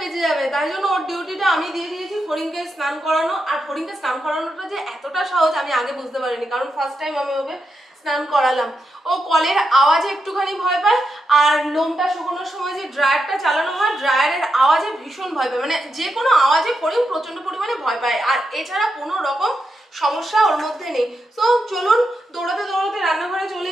বেঁচে যাবে। তাই জন্য ওর ডিউটিটা আমি দিয়ে দিয়েছি ফরিনকে স্নান করানো। আর ফরিনকে স্নান করানোটা যে এতটা সহজ আমি আগে বুঝতে পারিনি, কারণ ফার্স্ট টাইম আমি ওকে স্নান করালাম। ও কলের আওয়াজে একটুখানি ভয় পায়, আর লোমটা শুকোনোর সময় যে ড্রায়ারটা চালানো হয়, ড্রায়ারের আওয়াজে ভীষণ ভয় পায়। মানে যে কোনো আওয়াজে ফরিন প্রচণ্ড পরিমাণে ভয় পায়, আর এছাড়া কোনো রকম সমস্যা ওর মধ্যে নেই। তো চলুন দৌড়াতে দৌড়াতে রান্নাঘরে চলে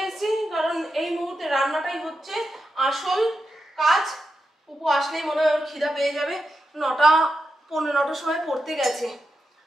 এসেছি, কারণ এই মুহূর্তে রান্নাটাই হচ্ছে আসল কাজ। পুপু আসলেই মনে হয় খিদা পেয়ে যাবে। নটা পনেরো নটার সময় পড়তে গেছে।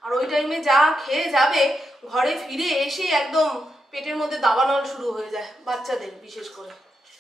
আর ওই টাইমে যা খেয়ে যাবে, ঘরে ফিরে এসে একদম পেটের মধ্যে দাবানল শুরু হয়ে যায় বাচ্চাদের বিশেষ করে।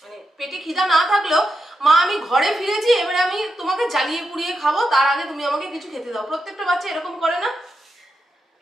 মানে পেটে খিদা না থাকলেও, মা, আমি ঘরে ফিরেছি, এবারে আমি তোমাকে জ্বালিয়ে পুড়িয়ে খাব, তার আগে তুমি আমাকে কিছু খেতে দাও। প্রত্যেকটা বাচ্চা এরকম করে না।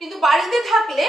কিন্তু বাড়িতে থাকলে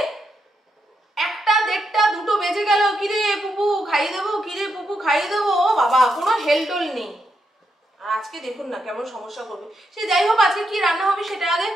একটা, দেড়টা, দুটো বেজে গেল, কিরে পুপু খাইয়ে দেবো? কিরে পুপু, খাইয়ে দেবো? ও বাবা, কোনো হেলটোল নেই। আজকে দেখুন না কেমন সমস্যা করবে। সে যাই হোক, আজকে কি রান্না হবে সেটা আগে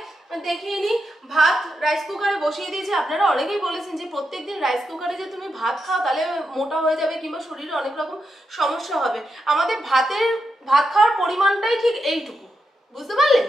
দেখিয়ে নিই ভাত রাইস কুকারে বসিয়ে দিয়েছি। আপনারা অনেকেই বলেছেন যে প্রত্যেকদিন রাইস কুকারে যে তুমি ভাত খাও, তাহলে মোটা হয়ে যাবে কিংবা শরীরে অনেক রকম সমস্যা হবে। আমাদের ভাতের, ভাত খাওয়ার পরিমাণটাই ঠিক এইটুকু। বুঝতে পারলেন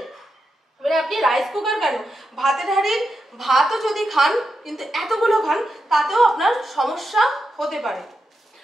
এবারে আপনি রাইস কুকার কেন? ভাতের হাড়ির ভাতও যদি খান, কিন্তু এতগুলো খান, তাতেও আপনার সমস্যা হতে পারে।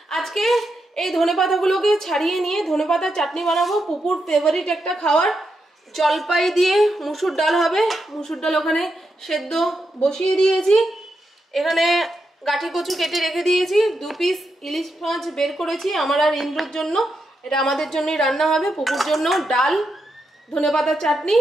আজকে এই ধনেপাতাগুলোকে ছাড়িয়ে নিয়ে ধনেপাতার চাটনি বানাবো। পুকুর ফেভারিট একটা খাবার। জলপাই দিয়ে মুসুর ডাল হবে। মুসুর ডাল ওখানে সেদ্ধ বসিয়ে দিয়েছি। এখানে গাঠি কচু কেটে রেখে দিয়েছি। দু পিস ইলিশ মাছ বের করেছি আমার আর ইন্দ্রর জন্য। এটা আমাদের জন্যই রান্না হবে, পুকুর জন্য। ডাল ধনেপাতার চাটনি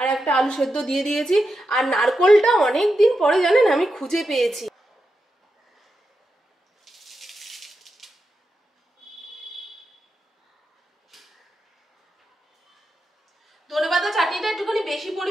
আর একটা আলু সেদ্ধ দিয়ে দিয়েছি। আর নারকোলটা অনেক দিন পরে, জানেন, আমি খুঁজে পেয়েছি।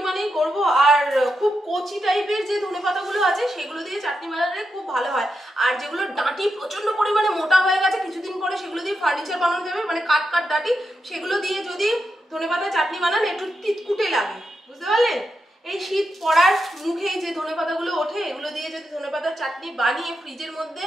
পরিমাণেই করব। আর খুব কচি টাইপের যে ধনেপাতাগুলো আছে, সেগুলো দিয়ে চাটনি বানালে খুব ভালো হয়। আর যেগুলো ডাঁটি প্রচণ্ড পরিমাণে মোটা হয়ে গেছে, কিছুদিন পরে সেগুলো দিয়ে ফার্নিচার বানানো যাবে মানে কাট কাট ডাঁটি। সেগুলো দিয়ে যদি ধনেপাতা চাটনি বানান একটু তিতকুটে লাগে। বুঝতে পারলেন? এই শীত পড়ার মুখেই যে ধনেপাতাগুলো ওঠে, এগুলো দিয়ে যদি ধনেপাতার চাটনি বানিয়ে ফ্রিজের মধ্যে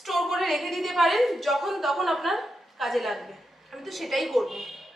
স্টোর করে রেখে দিতে পারেন, যখন তখন আপনার কাজে লাগবে। আমি তো সেটাই করব।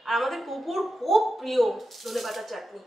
আর আমাদের কুকুর খুব প্রিয় ধনেপাতার চাটনি।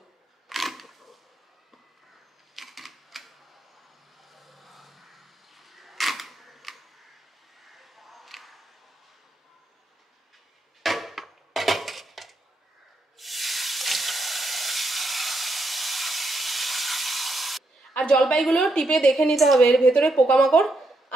আর জলপাইগুলো টিপে দেখে নিতে হবে, এর ভেতরে পোকামাকড়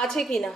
আছে কি না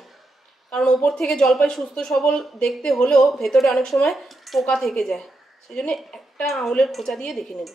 কারণ ওপর থেকে জলপাই সুস্থ সবল দেখতে হলেও ভেতরে অনেক সময় পোকা থেকে যায়। সেই একটা আঙুলের খোঁচা দিয়ে দেখে নেব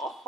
অহ।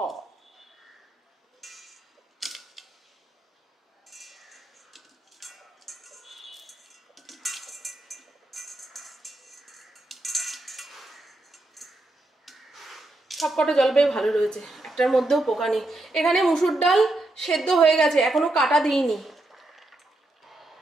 সবকটা জলপাই ভালো রয়েছে। একটার মধ্যেও পোকা নেই। এখানে মুসুর ডাল সেদ্ধ হয়ে গেছে, এখনও কাটা দিইনি।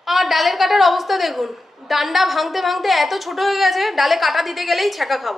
আর ডালের কাটার অবস্থা দেখুন। ডান্ডা ভাঙতে ভাঙতে এত ছোট হয়ে গেছে, ডালে কাটা দিতে গেলেই ছ্যাঁকা খাব।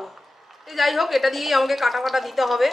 যাই হোক, এটা দিয়েই আমাকে কাটা কাটা দিতে হবে।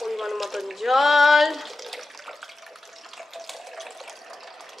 পরিমাণ মতন জল।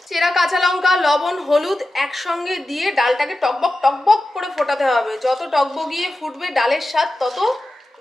চেরা কাঁচা লঙ্কা, লবণ, হলুদ একসঙ্গে দিয়ে ডালটাকে টকবক টকবক করে ফোটাতে হবে। যত টকবগিয়ে ফুটবে ডালের স্বাদ, তত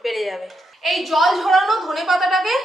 বেড়ে যাবে। এই জল ঝরানো ধনে পাতাটাকে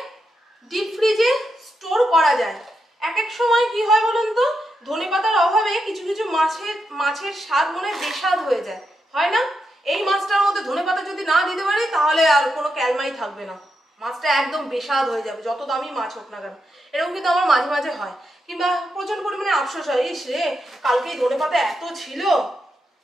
ডিপ ফ্রিজে স্টোর করা যায়। এক এক সময় কি হয় বলুন তো? ধনে পাতার অভাবে কিছু কিছু মাছের মাছের স্বাদ মনে বেস্বাদ হয়ে যায়। হয় না? এই মাছটার মধ্যে ধনে পাতা যদি না দিতে পারি, তাহলে আর কোনো ক্যালমাই থাকবে না। মাছটা একদম বেস্বাদ হয়ে যাবে, যত দামি মাছ হোক না কেন। এরকম কিন্তু আমার মাঝে মাঝে হয়। কিংবা প্রচণ্ড পরিমাণে আফসোস হয়, ইস রে কালকেই ধনে পাতা এত ছিল।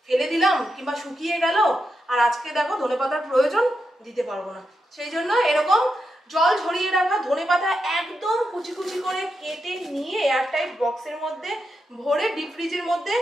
ফেলে দিলাম, কিংবা শুকিয়ে গেল। আর আজকে দেখো ধনে পাতার প্রয়োজন দিতে পারব না। সেই জন্য এরকম জল ঝরিয়ে রাখা ধনে পাতা একদম কুচি কুচি করে কেটে নিয়ে এয়ারটাইট বক্সের মধ্যে ভরে ডিপ ফ্রিজের মধ্যে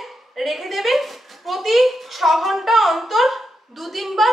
রেখে দেবেন। প্রতি ছ ঘণ্টা অন্তর দু তিনবার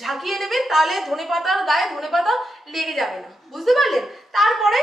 ঝাঁকিয়ে নেবেন, তাহলে ধনে পাতার গায়ে ধনে পাতা লেগে যাবে না। বুঝতে পারলেন? তারপরে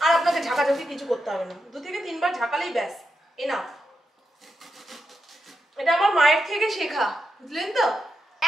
আর আপনাকে ঝাঁকাঝাঁকি কিছু করতে হবে না। দু থেকে তিনবার ঝাঁকালেই ব্যাস। এনাফ এটা আমার মায়ের থেকে শেখা। বুঝলেন তো?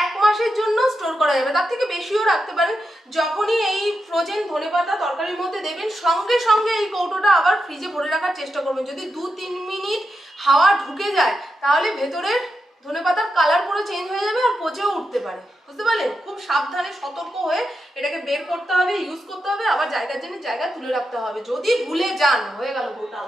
এক মাসের জন্য স্টোর করা যাবে। তার থেকে বেশিও রাখতে পারেন। যখনই এই ফ্রোজেন ধনেপাতা তরকারির মধ্যে দেবেন, সঙ্গে সঙ্গে এই কৌটোটা আবার ফ্রিজে ভরে রাখার চেষ্টা করবেন। যদি দু, তিন মিনিট হাওয়া ঢুকে যায়, তাহলে ভেতরের ধনে পাতার কালার পুরো চেঞ্জ হয়ে যাবে আর পচেও উঠতে পারে। বুঝতে পারলেন? খুব সাবধানে সতর্ক হয়ে এটাকে বের করতে হবে ইউজ করতে হবে, আবার জায়গার জন্য জায়গা তুলে রাখতে হবে। যদি ভুলে যান, হয়ে গেল গোটা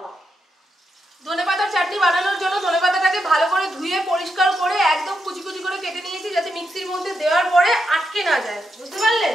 ধনে পাতার চাটনি বানানোর জন্য ধনে পাতাটাকে ভালো করে ধুয়ে, পরিষ্কার করে একদম কুচি কুচি করে কেটে নিয়েছি যাতে মিক্সির মধ্যে দেওয়ার পরে আটকে না যায়। বুঝতে পারলেন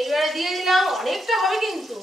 এইবারে দিয়ে দিলাম, অনেকটা হবে কিন্তু।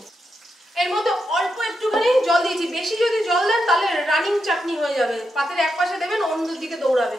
এর মধ্যে অল্প একটুখানি জল দিয়েছি। বেশি যদি জল দেন তাহলে রানিং চাটনি হয়ে যাবে। পাতের এক পাশে দেবেন অন্য দিকে দৌড়াবে।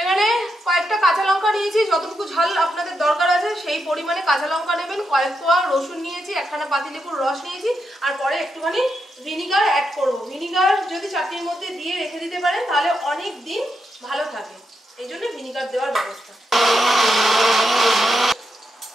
এখানে কয়েকটা কাঁচা লঙ্কা নিয়েছি। যতটুকু ঝাল আপনাদের দরকার সেই পরিমাণে কাঁচা লঙ্কা নেবেন, কয়েক কোয়া রসুন নিয়েছি, একখানা পাতিলেবুর রস নিয়েছি, আর পরে একটুখানি ভিনিগার অ্যাড করব। ভিনিগার যদি চাটনির মধ্যে দিয়ে রেখে দিতে পারেন, তাহলে অনেক দিন ভালো থাকে। এই জন্য ভিনিগার দেওয়ার ব্যবস্থা।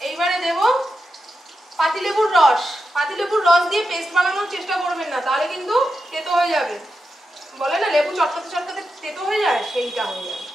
এইবারে দেব পাতিলেবুর রস। পাতিলেবুর রস দিয়ে পেস্ট বানানোর চেষ্টা করবেন না, তাহলে কিন্তু তেতো হয়ে যাবে। বলে না, লেবু চটকাতে চটকাতে তেতো হয়ে যায়, সেইটা হয়ে যাবে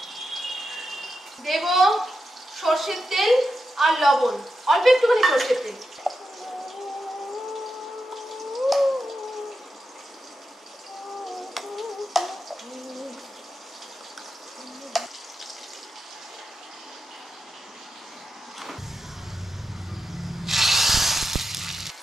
দেব সর্ষের তেল আর লবণ। অল্প একটুখানি সর্ষের তেল।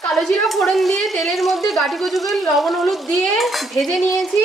কালো জিরা ফোড়ন দিয়ে তেলের মধ্যে গাটি কচুকে লবণ হলুদ দিয়ে ভেজে নিয়েছি।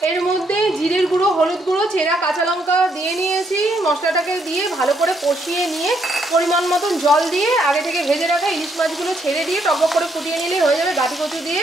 এর মধ্যে জিরের গুঁড়ো, হলুদ গুঁড়ো, চেরা, কাঁচা লঙ্কা দিয়ে নিয়েছি। মশলাটাকে দিয়ে ভালো করে কষিয়ে নিয়ে পরিমাণ মতন জল দিয়ে আগে থেকে ভেজে রাখা ইলিশ মাছগুলো ছেড়ে দিয়ে টকবক করে ফুটিয়ে নিলে হয়ে যাবে গাটি কচু দিয়ে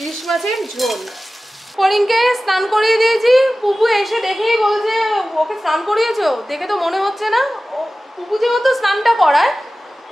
ইলিশ মাছের ঝোল। ফরিংকে স্নান করিয়ে দিয়েছি। পুপু এসে দেখেই বলছে, ওকে স্নান করিয়েছো? দেখে তো মনে হচ্ছে না। পুপু যেহেতু স্নানটা করায়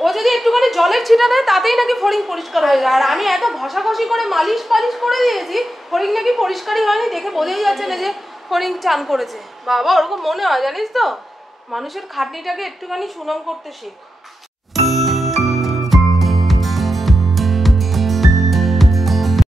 ও যদি একটুখানি জলের ছিটা দেয়, তাতেই নাকি ফড়িং পরিষ্কার হয়ে যায়। আর আমি এত ঘষাঘষি করে, মালিশ পালিশ করে দিয়েছি, ফড়িং নাকি পরিষ্কারই হয়নি, দেখে বোঝাই যাচ্ছে না যে ফড়িং চান করেছে। বাবা, ওরকম মনে হয়, জানিস তো? মানুষের খাটনিটাকে একটুখানি সুনাম করতে শেখ।